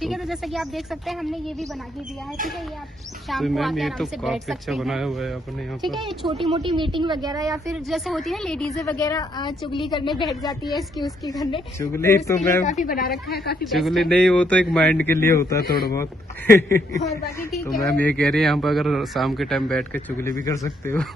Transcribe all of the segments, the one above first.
ठीक है तो जैसा कि आप देख सकते हैं हमने ये भी बना के दिया है ठीक है ये आप शाम तो को आके आराम तो से बैठ अच्छा सकते बनाया हैं। हुआ है आपने यहाँ ठीक है ये छोटी मोटी मीटिंग वगैरह या फिर जैसे होती है ना लेडीज़ वगैरह चुगली करने बैठ जाती है इसकी उसकी करने। चुगली तो मैम काफ़ी बना रखा है काफ़ी चुगली नहीं वो तो एक माइंड के लिए होता है थोड़ा बहुत। और बाकी ठीक तो है। मैम ये कह रही है यहाँ पर अगर शाम के टाइम बैठ के चुगली भी कर सकते हो।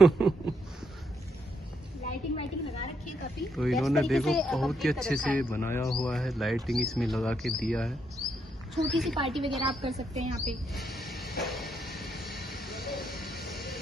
लाइटिंग वाइटिंग लगा रखी है काफ़ी। तो इन्होंने देखो बहुत ही अच्छे से बनाया हुआ है लाइटिंग इसमें लगा के दिया है। छोटी सी पार्टी वगैरह आप कर सकते हैं यहाँ पे।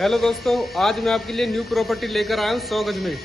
हेलो दोस्तों, आज मैं आपके लिए न्यू प्रॉपर्टी लेकर आया हूँ सौ गज में।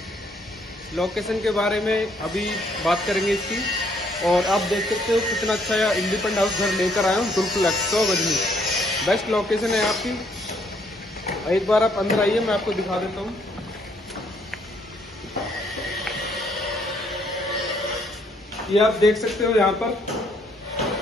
लोकेशन के बारे में अभी बात करेंगे इसकी। और आप देख सकते हो कितना अच्छा इंडिपेंडेंट हाउस घर लेकर आया हूँ, डुप्लेक्स सौ गज में। बेस्ट लोकेशन है आपकी। एक बार आप अंदर आइए, मैं आपको दिखा देता हूँ। ये आप देख सकते हो यहाँ पर।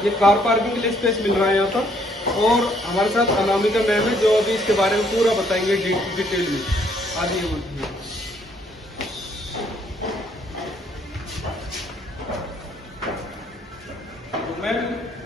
ये कार पार्किंग के लिए स्पेस मिल रहा है यहाँ पर। और हमारे साथ अनामिका मैम है, जो अभी इसके बारे में पूरा बताएँगे डिटेल में। आज ये बोलते आगे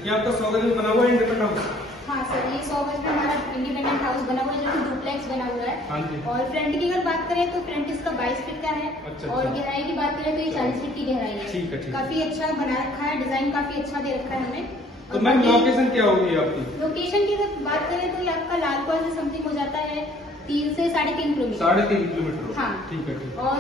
ये आपका स्वागत में बना हुआ है इंडिपेंडेंट हाउस हाँ सर ये सौ गज में हमारा इंडिपेंडेंट हाउस बना हुआ है जो कि डुप्लेक्स बना हुआ है। हाँ जी। और फ्रंट की अगर बात करें तो फ्रंट इसका 22 फीट का है। अच्छा, और अच्छा। गहराई की बात करें तो ये 40 फीट की गहराई है। ठीक है काफ़ी अच्छा बना रखा है डिज़ाइन काफ़ी अच्छा दे रखा है हमने तो मैम लोकेशन क्या होगी आपकी? लोकेशन की अगर बात करें तो ये आपका लालपुर से समथिंग हो जाता है तीन से साढ़े तीन किलोमीटर। साढ़े तीन किलोमीटर। हाँ। ठीक है और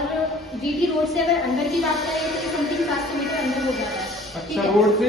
जीटी रोड से अगर अंदर की बात करें तो समथिंग सात किलोमीटर अंदर हो जाता है। अच्छा रोड से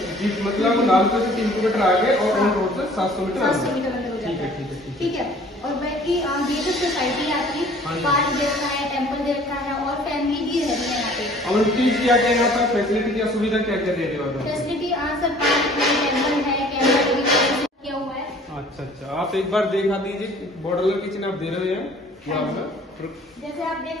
जी- मतलब लालपुर से तीन किलोमीटर आगे और ऑन रोड से सात सौ मीटर सात सौ मीटर अंदर हो ठीक जाता है। है ठीक है। ठीक है। और बाकी गेटेड सोसाइटी है आपकी हाँ पार्क दे रखा है टेंपल दे रखा है और फैमिली भी रहती है यहाँ पे। अमनिटीज क्या क्या यहाँ पर फैसिलिटी क्या सुविधा क्या क्या दे रहे हो? फैसिलिटी सर पार्क है टेंपल है कैमरा किया हुआ है। अच्छा अच्छा। आप एक बार देखा दीजिए बॉर्डर किचन आप दे रहे हैं ये आपका जैसे आप देख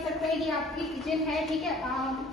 सकते हैं कि आपकी किचन है ठीक है?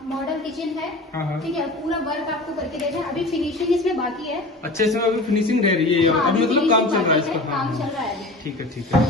मॉडल किचन है हाँ हाँ। ठीक है? पूरा वर्क आपको करके दे रहे हैं। अभी फिनिशिंग इसमें बाकी है। अच्छा इसमें अभी फिनिशिंग रह रही है हाँ, अभी मतलब काम चल रहा है इसका। काम। चल रहा है ठीक है ठीक है।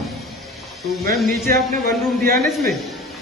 तो मैम नीचे आपने वन रूम दिया है ना इसमें?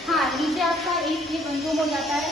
हाँ नीचे आपका एक ये वन रूम हो जाता है।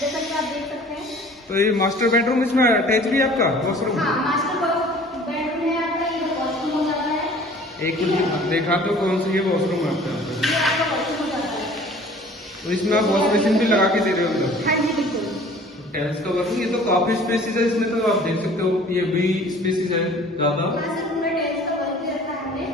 जैसा कि आप देख सकते हैं। तो ये मास्टर बेडरूम इसमें अटैच भी आपका? वॉशरूम हाँ मास्टर बेडरूम है आपका ये वॉशरूम हो जाता है। एक देखा तो कौन सी ये वॉशरूम है आपका यहाँ पे? ये आपका वॉशरूम हो जाता है तो इसमें आप वॉश बेसिन भी लगा के दे रहे हो हाँ जी बिल्कुल। टाइल्स का वर्क ये तो काफ़ी स्पेसिस है इसमें तो आप देख सकते हो ये भी स्पेसिस है ज़्यादा। दे रखा है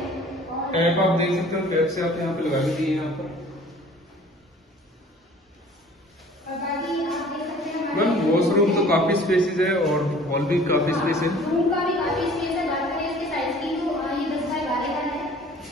टैप आप देख सकते हो टैप से आप यहाँ पे लगा भी दिए यहाँ पर। और बाकी आप देख सकते हैं मैम वॉशरूम तो काफ़ी स्पेसिस है और हॉल भी काफ़ी स्पेस है। है तो का है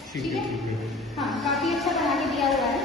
ठीक है? ठीक है। हाँ काफ़ी अच्छा बना के दिया हुआ है।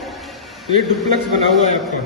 ये डुप्लेक्स बना हुआ है आपका?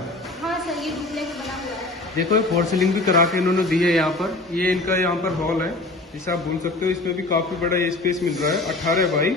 हाँ सर ये डुप्लेक्स बना हुआ है। देखो फोर सीलिंग भी करा के इन्होंने दी है यहाँ पर। ये इनका यहाँ पर हॉल है जिसे आप बोल सकते हो। इसमें भी काफ़ी बड़ा ये स्पेस मिल रहा है। अठारह बाई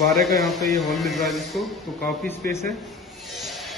बारह का यहाँ पे ये हॉल मिल रहा है जिसको। तो काफ़ी स्पेस है।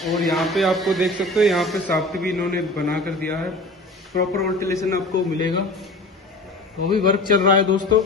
और यहाँ पे आपको देख सकते हो यहाँ पे साफ्ट भी इन्होंने बना कर दिया है। प्रॉपर वेंटिलेशन आपको मिलेगा। तो अभी वर्क चल रहा है दोस्तों।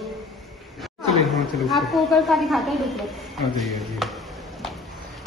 चलिए हाँ चलो आपको ऊपर का दिखाते हैं डुप्लेक्स आ जाइए आ जाइए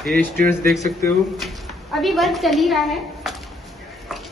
ये स्टेयर्स देख सकते हो? अभी वर्क चल ही रहा है।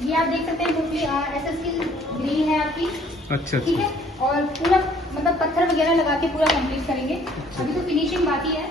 ये आप देख सकते हैं टोटली एस एस की ग्रिल है आपकी। अच्छा ठीक अच्छा है? और पूरा मतलब पत्थर वगैरह लगा के पूरा कंप्लीट करेंगे। अच्छा। अभी तो फिनिशिंग बाकी है।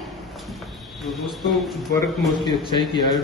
तो दोस्तों वर्क मोस्टली अच्छा ही किया है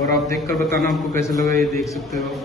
और आप देखकर बताना आपको कैसा लगा ये देख सकते हो।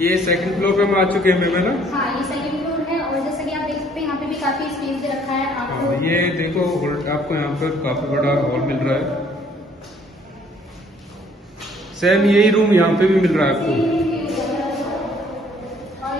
ये सेकंड फ्लोर पे हम आ चुके हैं मैम है ना? हाँ ये सेकंड फ्लोर है और जैसा कि आप देख सकते हैं यहाँ पे भी काफ़ी है आपको ये देखो आपको यहाँ पर काफ़ी बड़ा हॉल मिल रहा है। सेम यही रूम यहाँ पे भी मिल रहा है आपको।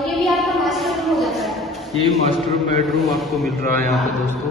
ये भी आपका मास्टर रूम हो जाता है। ये मास्टर बेडरूम आपको मिल रहा है यहाँ पे दोस्तों।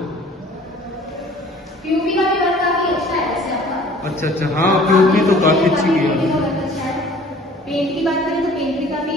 पीयूपी का भी वर्क काफ़ी अच्छा है वैसे आपका। अच्छा अच्छा। हाँ पीओपी तो काफ़ी अच्छी है। पेंट की बात करें तो पेंट भी काफ़ी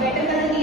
बेटर कलर है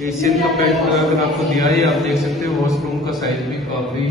एशियन का पेंट लगाकर आपको दिया है आप देख सकते हो वॉशरूम का साइज़ भी काफ़ी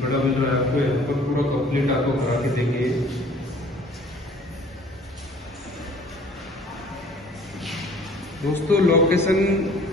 बड़ा मिल रहा है आपको यहाँ पर पूरा कंप्लीट आपको करा के देंगे। दोस्तों लोकेशन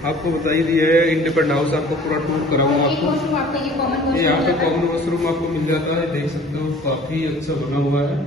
आपको बता ही दिया है इंडिपेंडेंट हाउस आपको पूरा टूर कराऊँगा आपको। यहाँ पे कॉमन वॉशरूम आपको मिल जाता है देख सकते हो काफ़ी अच्छा बना हुआ है।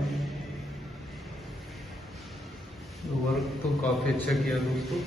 वर्क तो काफ़ी अच्छा किया दोस्तों।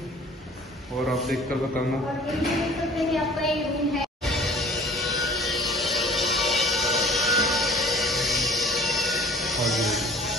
और आप देख कर बताना।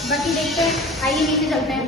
बाकी देखते हैं आइए नीचे चलते हैं।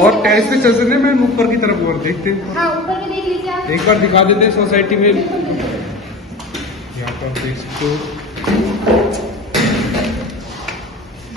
और टैरिस पे चल सकते हैं? मैम ऊपर की तरफ़ और देखते हैं। हाँ ऊपर भी देख लीजिए आप। एक बार दिखा देते हैं सोसाइटी में। यहाँ पर आप देख सकते हो।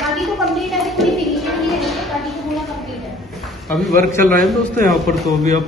बाकी तो कंप्लीट है पूरी फिनिशिंग नहीं है बाकी तो पूरा कंप्लीट है। अभी वर्क चल रहा है दोस्तों यहाँ पर तो अभी आप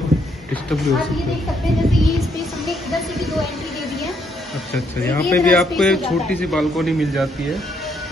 डिस्टर्ब भी हो आप ये देख सकते हैं जैसे ये स्पेस हमने इधर से भी दो एंट्री दे दी है। अच्छा अच्छा यहाँ पे भी आपको एक छोटी सी बालकोनी मिल जाती है।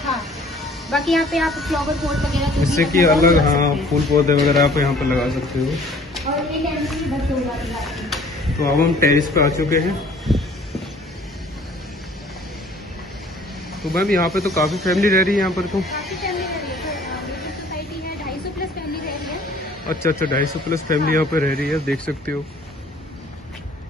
हाँ बाकी यहाँ पे आप फ्लावर पॉट वगैरह जिससे कि अलग हाँ फूल पौधे वगैरह आप यहाँ पर लगा सकते हो। और एक एंट्री हो है। तो अब हम टेरिस पे आ चुके हैं। तो मैम यहाँ पे तो काफ़ी फैमिली रह रही है यहाँ पर तो? काफ़ी फैमिली रह रही है। अच्छा अच्छा ढाई सौ प्लस फैमिली यहाँ पे रह रही है देख सकते हो।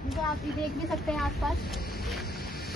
तो आप देख भी सकते हैं आसपास।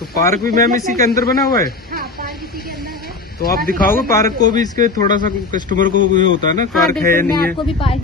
तो पार्क भी मैम इसी के अंदर बना हुआ है? हाँ पार्क इसी के अंदर है। तो आप दिखाओगे पार्क को भी इसके थोड़ा सा कस्टमर को भी होता है ना पार्क है या नहीं है।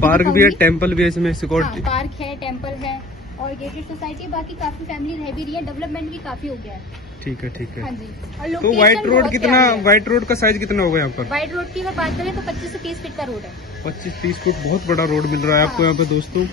पार्क भी है। टेंपल भी है इसमें हाँ, सिक्योरिटी पार्क है टेंपल है और गेटेड सोसाइटी बाकी काफ़ी फैमिली रह भी रही है डेवलपमेंट भी काफ़ी हो गया है। ठीक है ठीक हाँ। है जी। और तो व्हाइट रोड कितना व्हाइट रोड का साइज़ कितना होगा यहाँ पर? व्हाइट रोड की मैं बात करें तो 25 से 30 फीट का रोड है। पच्चीस तीस फीट बहुत बड़ा रोड मिल रहा है आपको हाँ। यहाँ पे दोस्तों।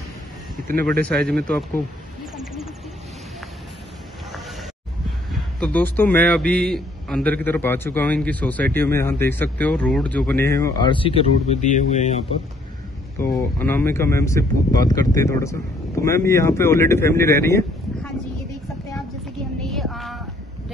इतने बड़े साइज़ में तो आपको तो दोस्तों मैं अभी अंदर की तरफ़ आ चुका हूँ। इनकी सोसाइटी में यहाँ देख सकते हो रोड जो बने हैं वो आरसी के रोड पे दिए हुए हैं यहाँ पर। तो अनामिका मैम से बात करते हैं थोड़ा सा। तो मैम ये यहाँ पे ऑलरेडी फैमिली रह रही है हाँ जी ये देख सकते हैं आप जैसे कि हमने ये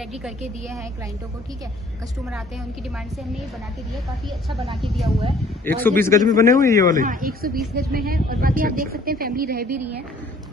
रेडी करके दिए हैं क्लाइंटों को ठीक है? कस्टमर आते हैं उनकी डिमांड से हमने ये बना के दिया काफ़ी अच्छा बना के दिया हुआ है। 120 गज में बने हुए ये वाले? हाँ 120 गज में है और बाकी अच्छा, आप देख सकते हैं फैमिली रह भी रही है।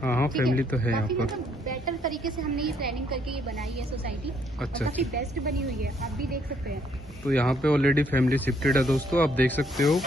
हाँ हाँ है? फैमिली तो है काफ़ी मतलब बेटर तरीके से हमने ये प्लानिंग करके ये बनाई है सोसाइटी अच्छा, काफ़ी बेस्ट बनी हुई है आप भी देख सकते हैं। तो यहाँ पे ऑलरेडी फैमिली शिफ्टेड है दोस्तों आप देख सकते हो।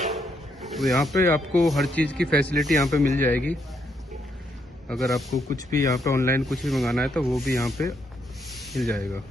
तो यहाँ पे आपको हर चीज़ की फैसिलिटी यहाँ पे मिल जाएगी। अगर आपको कुछ भी यहाँ पे ऑनलाइन कुछ भी मंगाना है तो वो भी यहाँ पे मिल जाएगा।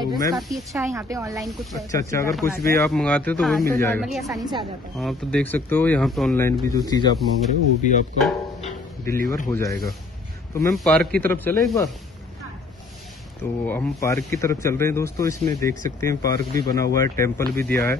एड्रेस काफ़ी अच्छा है यहाँ पे ऑनलाइन कुछ अच्छा अच्छा अगर कुछ भी आप मंगाते हो तो वो हाँ, मिल नॉर्मली जाएगा। आसानी से आ जाता है। हाँ तो देख सकते हो यहाँ पे ऑनलाइन भी जो चीज़ आप मांग रहे हो वो भी आपका डिलीवर हो जाएगा। तो मैम पार्क की तरफ़ चले एक बार? हाँ। तो हम पार्क की तरफ़ चल रहे हैं दोस्तों इसमें देख सकते हैं पार्क भी बना हुआ है टेंपल भी दिया है।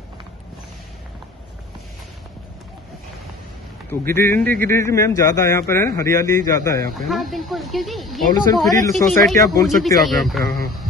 तो ग्रीनरी ग्रीनरी मैम ज़्यादा यहाँ पर है हरियाली ज़्यादा है यहाँ पे हाँ बिल्कुल क्योंकि ये तो पॉल्यूशन बहुत फ्री सोसाइटी आप बोल सकते हो आप यहाँ पे हाँ हाँ।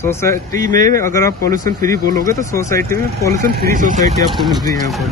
सोसाइटी में अगर आप पॉल्यूशन फ्री बोलोगे तो सोसाइटी में पॉल्यूशन फ्री सोसाइटी आपको मिल रही है यहाँ पर।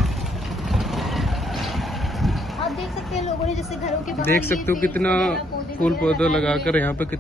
आप देख सकते हैं लोगों ने जैसे घरों के देख सकते हो कितना फूल पौधा लगाकर यहाँ पर.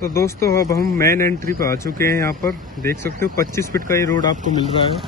तो दोस्तों अब हम मेन एंट्री पे आ चुके हैं यहाँ पर। देख सकते हो 25 फीट का ये रोड आपको मिल रहा है।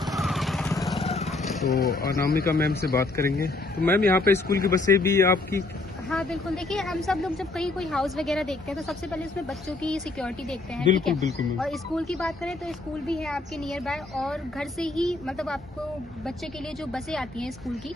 तो अनामिका मैम से बात करेंगे। तो मैम यहाँ पे स्कूल की बसें भी आपकी हाँ बिल्कुल। देखिए हम सब लोग जब कहीं कोई हाउस वगैरह देखते हैं तो सबसे पहले उसमें बच्चों की सिक्योरिटी देखते हैं ठीक बिल्कुल है बिल्कुल। और स्कूल की बात करें तो स्कूल भी है आपके नियर बाय और घर से ही मतलब आपको बच्चे के लिए जो बसें आती हैं स्कूल की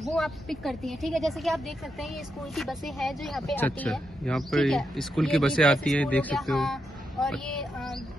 वो आप पिक करती हैं ठीक है? जैसे कि आप देख सकते हैं ये स्कूल की बसें हैं जो यहाँ पे अच्छा आती अच्छा। है यहाँ पे स्कूल की बसें आती है देख सकते हो। हाँ, और ये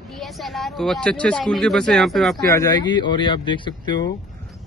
डीएसएलआर तो अच्छे अच्छे स्कूल की बसें यहाँ पे आपकी आ जाएगी और ये आप देख सकते हो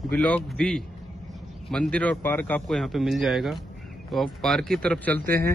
ब्लॉक बी मंदिर और पार्क आपको यहाँ पे मिल जाएगा। तो आप पार्क की तरफ़ चलते हैं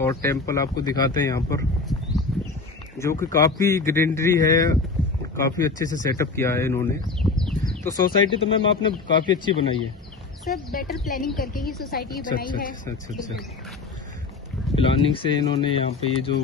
और टेंपल आपको दिखाते हैं यहाँ पर जो कि काफ़ी ग्रीनरी है काफ़ी अच्छे से सेटअप किया है इन्होंने। तो सोसाइटी तो मैम आपने काफ़ी अच्छी बनाई है। सर बेटर प्लानिंग करके ही सोसाइटी अच्छा बनाई है। अच्छा अच्छा अच्छा। प्लानिंग से इन्होंने यहाँ पे ये जो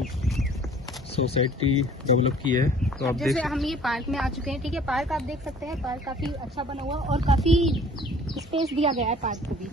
सोसाइटी डेवलप की है तो आप जैसे हम ये पार्क में आ चुके हैं ठीक है? पार्क आप देख सकते हैं पार्क काफ़ी अच्छा बना हुआ है और काफ़ी स्पेस दिया गया है पार्क को भी।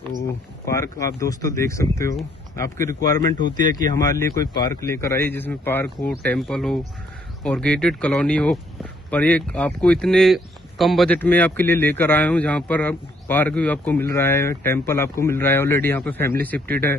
तो पार्क आप दोस्तों देख सकते हो। आपकी रिक्वायरमेंट होती है कि हमारे लिए कोई पार्क लेकर आइए जिसमें पार्क हो टेंपल हो और गेटेड कॉलोनी हो। पर ये आपको इतने कम बजट में आपके लिए लेकर आया हूँ जहाँ पर आप- पार्क भी आपको मिल रहा है टेंपल आपको मिल रहा है ऑलरेडी यहाँ पे फैमिली शिफ्टेड है।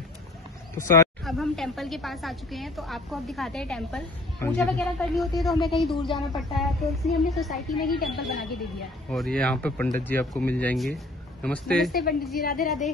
तो सारे अब हम टेंपल के पास आ चुके हैं तो आपको अब दिखाते हैं टेंपल हाँ पूजा वगैरह करनी होती है तो हमें कहीं दूर जाना पड़ता है तो इसलिए हमने सोसाइटी में ही टेंपल बना के दे दिया। और ये यहाँ पे पंडित जी आपको मिल जाएँगे। नमस्ते। नमस्ते पंडित जी राधे राधे।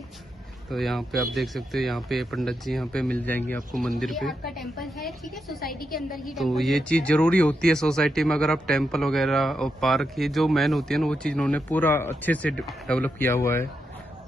तो यहाँ पे आप देख सकते हो यहाँ पे पंडित जी यहाँ पे मिल जाएँगे आपको मंदिर पे। आपका टेंपल है ठीक है? सोसाइटी के अंदर ही तो ये चीज़ ज़रूरी होती है सोसाइटी में अगर आप टेंपल वगैरह और पार्क ये जो मैन होती है ना वो चीज़ उन्होंने पूरा अच्छे से डेवलप किया हुआ है।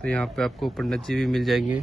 तो यहाँ पे आपको पंडित जी भी मिल जाएँगे।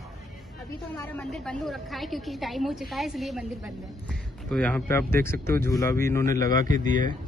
अभी तो हमारा मंदिर बंद हो रखा है क्योंकि टाइम हो चुका है इसलिए मंदिर बंद है। तो यहाँ पे आप देख सकते हो झूला भी इन्होंने लगा के दिया है।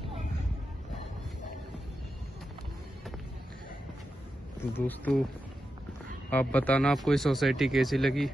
तो दोस्तों आप बताना आपको ये सोसाइटी कैसी लगी?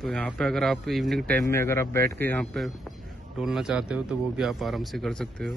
तो यहाँ पे अगर आप इवनिंग टाइम में अगर आप बैठ के यहाँ पे डोलना चाहते हो तो वो भी आप आराम से कर सकते हो।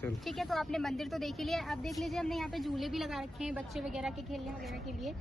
चलो। ठीक है तो आपने मंदिर तो देख लिया। अब देख लीजिए हमने यहाँ पे झूले भी लगा रखे हैं बच्चे वगैरह के खेलने वगैरह के लिए।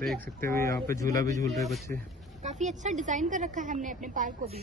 देख सकते हो यहाँ पे झूला भी झूल रहे बच्चे। काफ़ी अच्छा डिज़ाइन कर रखा है हमने अपने पार्क को भी।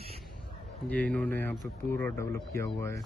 ये इन्होंने यहाँ पे पूरा डेवलप किया हुआ है।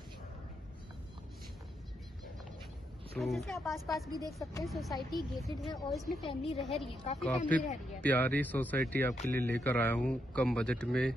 तो जैसे आप आसपास भी देख सकते हैं सोसाइटी गेटेड है और इसमें फैमिली रह रही है काफ़ी काफ़ी रह रही है। प्यारी सोसाइटी आपके लिए लेकर आया हूँ। कम बजट में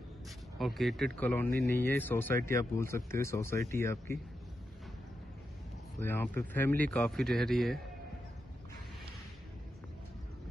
और गेटेड कॉलोनी नहीं है सोसाइटी आप बोल सकते हो सोसाइटी आपकी। तो यहाँ पे फैमिली काफ़ी रह रही है।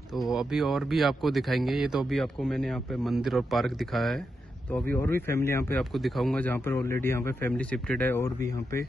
तो अभी और भी आपको दिखाएँगे। ये तो अभी आपको मैंने यहाँ पे मंदिर और पार्क दिखाया है। तो अभी और भी फैमिली यहाँ पे आपको दिखाऊँगा, जहाँ पर ऑलरेडी यहाँ पे फैमिली शिफ्टेड है और भी यहाँ पे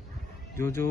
जो जो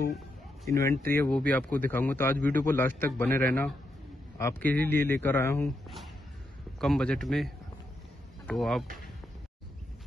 इन्वेंट्री है वो भी आपको दिखाऊँगा। तो आज वीडियो को लास्ट तक बने रहना। आपके लिए लेकर आया हूँ कम बजट में। तो आप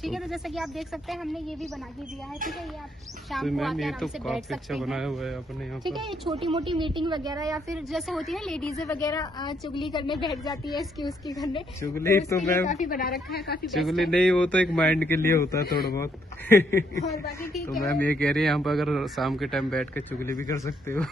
ठीक है तो जैसा कि आप देख सकते हैं हमने ये भी बना के दिया है ठीक है ये आप तो शाम को मैम आके आराम तो से बैठ अच्छा सकते बनाया हैं। हुआ है आपने यहाँ ठीक है ये छोटी मोटी मीटिंग वगैरह या फिर जैसे होती है लेडीज़ वगैरह चुगली करने बैठ जाती है इसकी उसकी करने। चुगली तो लिए मैम काफ़ी बना रखा है काफ़ी चुगली नहीं वो तो एक माइंड के लिए होता है थोड़ा बहुत। और बाकी ठीक तो है। मैम ये कह रही है यहाँ पर अगर शाम के टाइम बैठ कर चुगली भी कर सकते हो।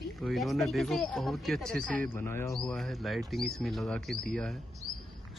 है तो इन्होंने देखो बहुत ही अच्छे से बनाया हुआ है लाइटिंग इसमें लगा के दिया है।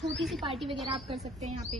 छोटी सी पार्टी वगैरह आप कर सकते हैं यहाँ पे।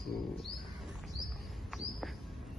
तो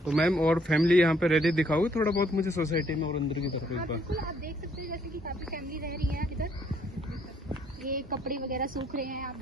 तो मैम और फैमिली यहाँ पे रेडी दिखाओगे थोड़ा बहुत मुझे सोसाइटी में और अंदर की तरफ़ हाँ एक बार आप देख सकते हैं जैसे कि काफ़ी फैमिली रह रही है इधर ये कपड़े वगैरह सूख रहे हैं आप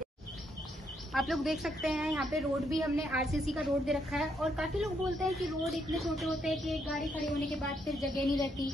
आप लोग देख सकते हैं यहाँ पे रोड भी हमने आरसीसी का रोड दे रखा है और काफ़ी लोग बोलते हैं कि रोड इतने छोटे होते हैं कि एक गाड़ी खड़ी होने के बाद फिर जगह नहीं रहती।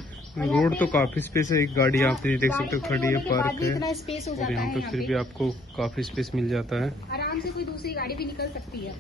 रोड तो काफ़ी स्पेस है एक गाड़ी यहाँ पे हाँ, देख सकते खड़ी खड़ी है पार्क है इतना स्पेस हो और जाता यहाँ है पे फिर भी आपको काफ़ी स्पेस मिल जाता है। आराम से कोई दूसरी गाड़ी भी निकल सकती है।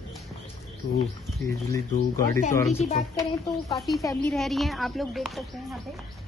तो इजिली दो गाड़ी तो की बात करें तो काफ़ी फैमिली रह रही है आप लोग देख सकते हैं यहाँ पे।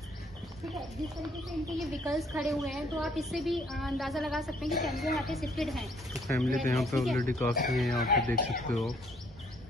ठीक है जिस तरीके से इनके ये व्हीकल्स खड़े हुए हैं तो आप इससे भी अंदाज़ा लगा सकते हैं कि फैमिली यहाँ पे शिफ्टेड है। तो फैमिली तो यहाँ पे। ऑलरेडी काफ़ी है यहाँ पे देख सकते हो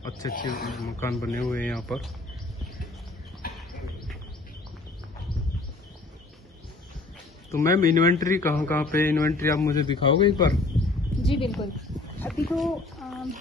अच्छे अच्छे मकान बने हुए हैं यहाँ पर। तो मैम इन्वेंट्री कहाँ कहाँ पे इन्वेंट्री आप मुझे दिखाओगे एक बार? जी बिल्कुल। अभी तो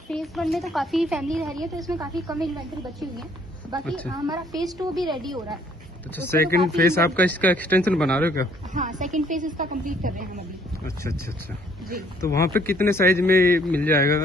फ़ेज़ वन में तो काफ़ी फैमिली रह रही है तो इसमें काफ़ी कम इन्वेंट्री बची हुई है। बाकी अच्छा। हमारा फ़ेज़ टू भी रेडी हो रहा है। अच्छा तो सेकंड काफ़ी फेस आपका इसका एक्सटेंशन बना रहे हो क्या? हाँ सेकंड फ़ेज़ इसका कंप्लीट कर रहे हैं हम अभी। अच्छा अच्छा अच्छा। जी। तो वहाँ पे कितने साइज़ में मिल जाएगा?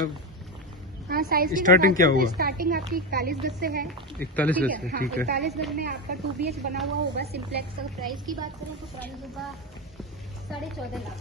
हाँ साइज़ Starting क्या होगा? स्टार्टिंग आपकी इकतालीस गज से है। इकतालीस गज से हाँ ठीक है। इकतालीस गज में आपका टू बी एच बना हुआ होगा सिम्प्लेक्स का प्राइस की बात करें तो प्राइस होगा साढ़े चौदह लाख।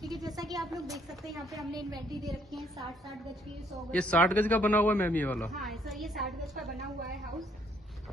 ठीक है जैसा कि आप लोग देख सकते हैं यहाँ पे हमने इन्वेंट्री दे रखी है साठ साठ गज की सौ ये साठ गज का बना हुआ है मैम ये वाला? हाँ सर ये साठ गज का बना हुआ है हाउस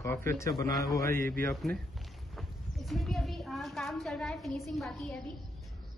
काफ़ी अच्छा बनाया हुआ है ये भी आपने। इसमें भी अभी आ, काम चल रहा है फिनिशिंग बाकी है अभी।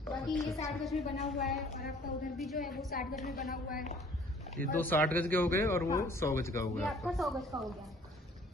बाकी अच्छा, ये अच्छा, साठ गज में बना हुआ है और आपका उधर भी जो है वो साठ गज में बना हुआ है। ये दो साठ गज के हो गए और वो हाँ। सौ गज का हो गया आपका। सौ गज का हो गया।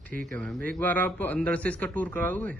ठीक है मैम एक बार आप अंदर से इसका टूर करा दोगे?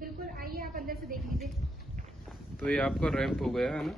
बिल्कुल आइए आप अंदर से देख लीजिए। तो ये आपका रैंप हो गया है ना?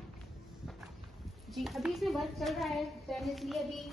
जी अभी इसमें वर्क चल रहा है तो इसलिए अभी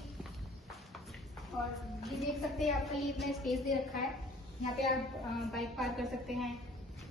और ये देख सकते हैं आपका ये इतना स्पेस दे रखा है। यहाँ पे आप बाइक पार्क कर सकते हैं।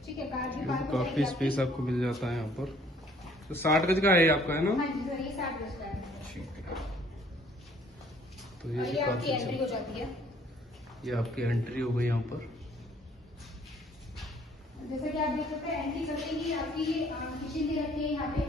ठीक है कार भी पार्क तो काफ़ी स्पेस आपको। मिल जाता है यहाँ पर। तो साठ गज का है आपका है ना? हाँ जी सर ये साठ गज का है। ठीक है। तो ये ये आपकी एंट्री हो अच्छा जाती है। ये आपकी एंट्री हो गई यहाँ पर। जैसे कि आप देख सकते हैं एंट्री करते ही आपकी ये किचन दे रखी है यहाँ पे।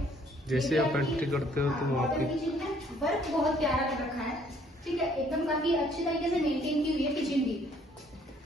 जैसे आप एंट्री करते हो तो हाँ, आपकी किचन है वर्क बहुत प्यारा कर रखा है। ठीक है एकदम काफ़ी अच्छी तरीके से मेंटेन की हुई है किचन भी।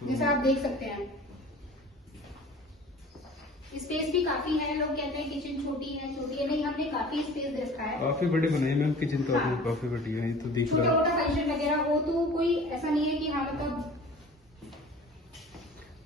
जैसा आप देख सकते हैं। स्पेस भी काफ़ी है लोग कहते हैं किचन छोटी है छोटी है। नहीं हमने काफ़ी स्पेस रखा है। काफ़ी बड़े बनाई मैम किचन तो हाँ। काफ़ी बड़ी है तो दिख छोटा रहा है। मोटा फ़ंक्शन वगैरह हो तो कोई ऐसा नहीं है कि हाँ मतलब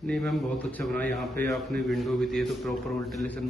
नहीं मैम बहुत अच्छा बना यहाँ पे आपने विंडो भी दिए तो प्रॉपर वेंटिलेशन